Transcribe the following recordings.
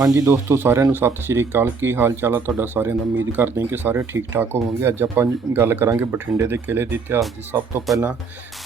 ਹਾਂਜੀ ਦੋਸਤੋ, ਸਾਰਿਆਂ ਨੂੰ ਸਤਿ ਸ਼੍ਰੀ ਅਕਾਲ। ਕੀ ਹਾਲ ਚਾਲ ਆ ਤੁਹਾਡਾ? ਸਾਰਿਆਂ ਦਾ ਉਮੀਦ ਕਰਦੇ ਹਾਂ ਕਿ ਸਾਰੇ ਠੀਕ ਠਾਕ ਹੋਵੋਗੇ। ਅੱਜ ਆਪਾਂ ਗੱਲ ਕਰਾਂਗੇ ਬਠਿੰਡੇ ਦੇ ਕਿਲੇ ਦੇ ਇਤਿਹਾਸ ਦੀ। ਸਭ ਤੋਂ ਪਹਿਲਾਂ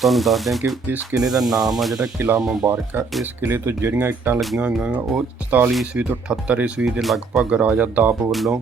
ਤੁਹਾਨੂੰ ਦੱਸਦੇ ਹਾਂ ਕਿ ਇਸ ਕਿਲੇ ਦਾ ਨਾਮ ਆ ਜਿਹੜਾ ਕਿਲਾ ਮੁਬਾਰਕ ਆ। ਇਸ ਕਿਲੇ ਤੋਂ ਜਿਹੜੀਆਂ ਇੱਟਾਂ ਲੱਗੀਆਂ ਹੋਈਆਂ ਉਹ 44 ਈਸਵੀ ਤੋਂ 78 ਈਸਵੀ ਦੇ ਲਗਭਗ ਰਾਜਾ ਦਾਬ ਵੱਲੋਂ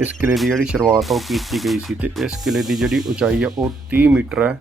ਇਸ ਕਿਲੇ ਦੀ ਜਿਹੜੀ ਸ਼ੁਰੂਆਤ ਆ, ਉਹ ਕੀਤੀ ਗਈ ਸੀ ਤੇ ਇਸ ਕਿਲੇ ਦੀ ਜਿਹੜੀ ਉਚਾਈ ਆ, ਉਹ 30 ਮੀਟਰ ਹੈ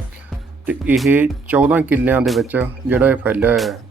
ਤੇ ਇਹ 14 ਕਿੱਲਿਆਂ ਦੇ ਵਿੱਚ ਜਿਹੜਾ ਇਹ ਫੈਲਿਆ ਹੋਇਆ। ਹੈ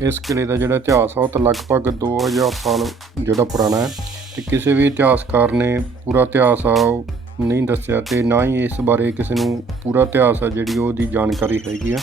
ਇਸ ਕਿਲੇ ਦਾ ਜਿਹੜਾ ਇਤਿਹਾਸ ਆ, ਉਹ ਤਾਂ ਲਗਭਗ 2000 ਸਾਲ ਜਿਹੜਾ ਪੁਰਾਣਾ ਹੈ ਤੇ ਕਿਸੇ ਵੀ ਇਤਿਹਾਸਕਾਰ ਨੇ ਪੂਰਾ ਇਤਿਹਾਸ ਆ, ਉਹ ਨਹੀਂ ਦੱਸਿਆ ਤੇ ਨਾ ਹੀ ਇਸ ਬਾਰੇ ਕਿਸੇ ਨੂੰ ਪੂਰਾ ਇਤਿਹਾਸ ਆ ਜਿਹੜੀ ਉਹਦੀ ਜਾਣਕਾਰੀ ਹੈਗੀ ਆ।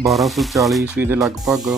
1240 ਈਸਵੀ ਦੇ ਲਗਭਗ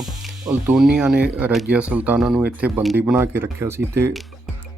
ਅਲਤੂਨੀਆ ਨੇ ਰਜੀਆ ਸੁਲਤਾਨਾ ਨੂੰ ਇੱਥੇ ਬੰਦੀ ਬਣਾ ਕੇ ਰੱਖਿਆ ਸੀ ਤੇ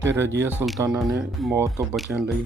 ਤੇ ਰਜੀਆ ਸੁਲਤਾਨਾ ਨੇ ਮੌਤ ਤੋਂ ਬਚਣ ਲਈ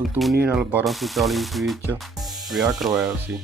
ਅਲਤੂਨੀਆ ਨਾਲ 1240 ਈਸਵੀ ਵਿੱਚ ਵਿਆਹ ਕਰਵਾਇਆ ਸੀ।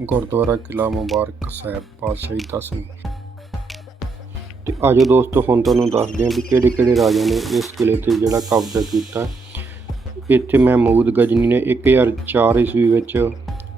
ਗੁਰਦੁਆਰਾ ਕਿਲਾ ਮੁਬਾਰਕ ਸਾਹਿਬ, ਪਾਤਸ਼ਾਹੀ ਦਸਵੀਂ ਤੇ ਆਜੋ ਦੋਸਤੋ, ਹੁਣ ਤੁਹਾਨੂੰ ਦੱਸਦੇ ਹਾਂ ਵੀ ਕਿਹੜੇ ਕਿਹੜੇ ਰਾਜਿਆਂ ਨੇ ਇਸ ਕਿਲੇ ਤੇ ਜਿਹੜਾ ਕਬਜ਼ਾ ਕੀਤਾ। ਇੱਥੇ ਮਹਿਮੂਦ ਗਜਨੀ ਨੇ 1004 ਈਸਵੀ ਵਿੱਚ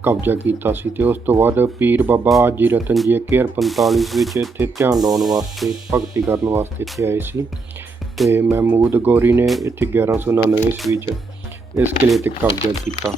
ਕਬਜ਼ਾ ਕੀਤਾ ਸੀ ਤੇ ਉਸ ਤੋਂ ਬਾਅਦ ਪੀਰ ਬਾਬਾ ਆਜੀ ਰਤਨ ਜੀ 1045 ਈਸਵੀ ਵਿੱਚ ਇੱਥੇ ਧਿਆਨ ਲਾਉਣ ਵਾਸਤੇ, ਭਗਤੀ ਕਰਨ ਵਾਸਤੇ ਇੱਥੇ ਆਏ ਸੀ। ਤੇ ਮਹਿਮੂਦ ਗੌਰੀ ਨੇ ਇੱਥੇ 1199 ਈਸਵੀ 'ਚ ਇਸ ਕਿਲੇ ਤੇ ਕਬਜ਼ਾ ਕੀਤਾ।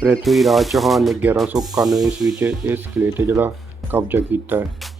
ਪ੍ਰਿਥਵੀ ਰਾਜ ਚੌਹਾਨ ਨੇ 1191 ਈਸਵੀ 'ਚ ਇਸ ਕਿਲੇ ਤੇ ਜਿਹੜਾ ਕਬਜ਼ਾ ਕੀਤਾ ਹੈ।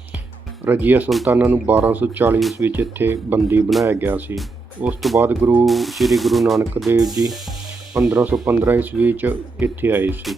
ਰਜੀਆ ਸੁਲਤਾਨਾ ਨੂੰ 1240 ਈਸਵੀ ਵਿੱਚ ਇੱਥੇ ਬੰਦੀ ਬਣਾਇਆ ਗਿਆ ਸੀ। ਉਸ ਤੋਂ ਬਾਅਦ ਗੁਰੂ, ਸ੍ਰੀ ਗੁਰੂ ਨਾਨਕ ਦੇਵ ਜੀ 1515 ਈਸਵੀ ਵਿੱਚ ਇੱਥੇ ਆਏ ਸੀ।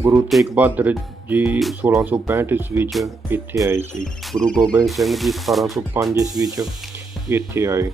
ਗੁਰੂ ਤੇਗ ਬਹਾਦਰ ਜੀ 1665 ਈਸਵੀ ਵਿੱਚ ਇੱਥੇ ਆਏ ਸੀ। ਗੁਰੂ ਗੋਬਿੰਦ ਸਿੰਘ ਜੀ 1705 ਈਸਵੀ ਵਿੱਚ ਇੱਥੇ ਆਏ।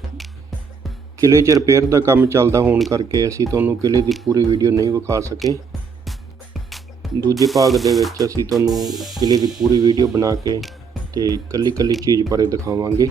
ਕਿਲੇ 'ਚ ਰਿਪੇਅਰ ਦਾ ਕੰਮ ਚੱਲਦਾ ਹੋਣ ਕਰਕੇ ਅਸੀਂ ਤੁਹਾਨੂੰ ਕਿਲੇ ਦੀ ਪੂਰੀ ਵੀਡੀਓ ਨਹੀਂ ਵਿਖਾ ਸਕੇ। ਦੂਜੇ ਭਾਗ ਦੇ ਵਿੱਚ ਅਸੀਂ ਤੁਹਾਨੂੰ ਕਿਲੇ ਦੀ ਪੂਰੀ ਵੀਡੀਓ ਬਣਾ ਕੇ ਤੇ ਇਕੱਲੀ ਇਕੱਲੀ ਚੀਜ਼ ਬਾਰੇ ਦਿਖਾਵਾਂਗੇ।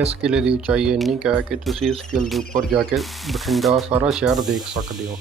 ਇਸ ਕਿਲੇ ਦੀ ਉਚਾਈ ਇੰਨੀ ਕੁ ਹੈ ਕਿ ਤੁਸੀਂ ਇਸ ਕਿਲੇ ਦੇ ਉੱਪਰ ਜਾ ਕੇ ਬਠਿੰਡਾ ਸਾਰਾ ਸ਼ਹਿਰ ਦੇਖ ਸਕਦੇ ਹੋ।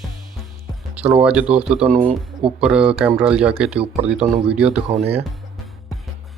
ਚਲੋ ਅੱਜ ਦੋਸਤੋ, ਤੁਹਾਨੂੰ ਉੱਪਰ ਕੈਮਰਾ ਲਿਜਾ ਕੇ ਤੇ ਉੱਪਰ ਦੀ ਤੁਹਾਨੂੰ ਵੀਡੀਓ ਦਿਖਾਉਣੇ ਆ।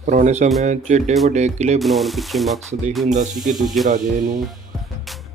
ਪੁਰਾਣੇ ਸਮਿਆਂ 'ਚ ਏਡੇ ਵੱਡੇ ਕਿਲੇ ਬਣਾਉਣ ਪਿੱਛੇ ਮਕਸਦ ਇਹ ਹੁੰਦਾ ਸੀ ਕਿ ਦੂਜੇ ਰਾਜੇ ਨੂੰ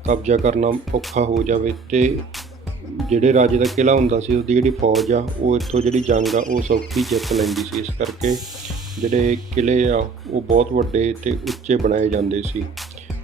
ਕਬਜ਼ਾ ਕਰਨਾ ਔਖਾ ਹੋ ਜਾਵੇ ਤੇ ਜਿਹੜੇ ਰਾਜੇ ਦਾ ਕਿਲਾ ਹੁੰਦਾ ਸੀ, ਉਹਦੀ ਜਿਹੜੀ ਫੌਜ ਆ, ਉਹ ਇੱਥੋਂ ਜਿਹੜੀ ਜੰਗ ਆ, ਉਹ ਸੌਖੀ ਜਿੱਤ ਲੈਂਦੀ ਸੀ। ਇਸ ਕਰਕੇ ਜਿਹੜੇ ਕਿਲੇ ਆ, ਉਹ ਬਹੁਤ ਵੱਡੇ ਤੇ ਉੱਚੇ ਬਣਾਏ ਜਾਂਦੇ ਸੀ।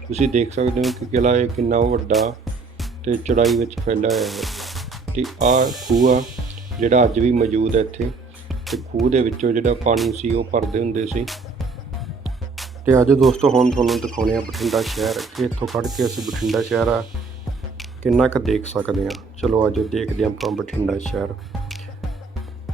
ਤੁਸੀਂ ਦੇਖ ਸਕਦੇ ਹੋ ਕਿ ਕਿਲਾ ਇਹ ਕਿੰਨਾ ਵੱਡਾ ਤੇ ਚੜਾਈ ਵਿੱਚ ਫੈਲਿਆ ਹੋਇਆ ਹੈ। ਤੇ ਆਹ ਖੂਹ ਆ, ਜਿਹੜਾ ਅੱਜ ਵੀ ਮੌਜੂਦ ਹੈ ਇੱਥੇ। ਤੇ ਖੂਹ ਦੇ ਵਿੱਚੋਂ ਜਿਹੜਾ ਪਾਣੀ ਸੀ, ਉਹ ਭਰਦੇ ਹੁੰਦੇ ਸੀ। ਤੇ ਅੱਜ ਦੋਸਤੋ, ਹੁਣ ਤੁਹਾਨੂੰ ਦਿਖਾਉਣੇ ਆ ਬਠਿੰਡਾ ਸ਼ਹਿਰ। ਕਿ ਇੱਥੋਂ ਕੱਢ ਕੇ ਅਸੀਂ ਬਠਿੰਡਾ ਸ਼ਹਿਰ ਆ। ਕਿੰਨਾ ਕੁ ਦੇਖ ਸਕਦੇ ਆ। ਚਲੋ, ਅੱਜ ਦੇਖਦੇ ਹਾਂ ਆਪਾਂ ਬਠਿੰਡਾ ਸ਼ਹਿਰ।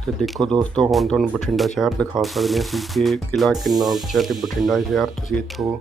ਤੇ ਦੇਖੋ ਦੋਸਤੋ, ਹੁਣ ਤੁਹਾਨੂੰ ਬਠਿੰਡਾ ਸ਼ਹਿਰ ਦਿਖਾ ਸਕਦੇ ਹਾਂ ਅਸੀਂ ਕਿ ਕਿਲਾ ਕਿੰਨਾ ਉੱਚਾ ਤੇ ਬਠਿੰਡਾ ਸ਼ਹਿਰ ਤੁਸੀਂ ਇੱਥੋਂ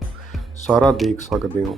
ਸਾਰਾ ਦੇਖ ਸਕਦੇ ਹੋ।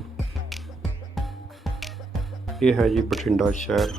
ਇਹ ਹੈ ਜੀ ਬਠਿੰਡਾ ਸ਼ਹਿਰ।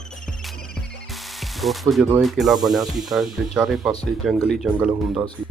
ਦੋਸਤੋ, ਜਦੋਂ ਇਹ ਕਿਲਾ ਬਣਿਆ ਸੀ ਤਾਂ ਇਸ ਦੇ ਚਾਰੇ ਪਾਸੇ ਜੰਗਲੀ ਜੰਗਲ ਹੁੰਦਾ ਸੀ।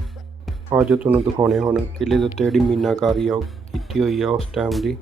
ਅੱਜ ਤੁਹਾਨੂੰ ਦਿਖਾਉਣੇ ਹੁਣ ਕਿਲੇ ਦੇ ਉੱਤੇ ਜਿਹੜੀ ਮੀਨਾਕਾਰੀ ਆ, ਉਹ ਕੀਤੀ ਹੋਈ ਆ ਉਸ ਟਾਈਮ ਦੀ।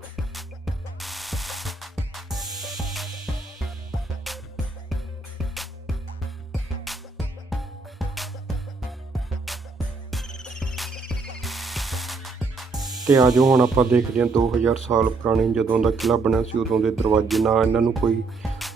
ਤੇ ਆਜੋ ਹੁਣ ਆਪਾਂ ਦੇਖਦੇ ਹਾਂ 2000 ਸਾਲ ਪੁਰਾਣੇ ਜਦੋਂ ਦਾ ਕਿਲਾ ਬਣਿਆ ਸੀ, ਉਦੋਂ ਦੇ ਦਰਵਾਜ਼ੇ। ਨਾ ਇਹਨਾਂ ਨੂੰ ਕੋਈ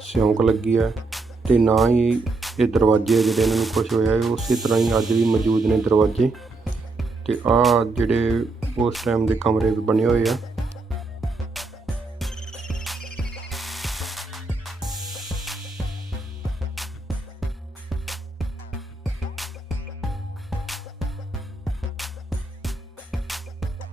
ਸਿਉਂਕ ਲੱਗੀ ਹੈ ਤੇ ਨਾ ਹੀ ਇਹ ਦਰਵਾਜ਼ੇ ਆ ਜਿਹੜੇ ਇਹਨਾਂ ਨੂੰ ਕੁਝ ਹੋਇਆ ਹੈ। ਉਸੇ ਤਰ੍ਹਾਂ ਹੀ ਅੱਜ ਵੀ ਮੌਜੂਦ ਨੇ ਦਰਵਾਜ਼ੇ। ਤੇ ਆ ਜਿਹੜੇ ਉਸ ਟਾਈਮ ਦੇ ਕਮਰੇ ਵੀ ਬਣੇ ਹੋਏ ਆ।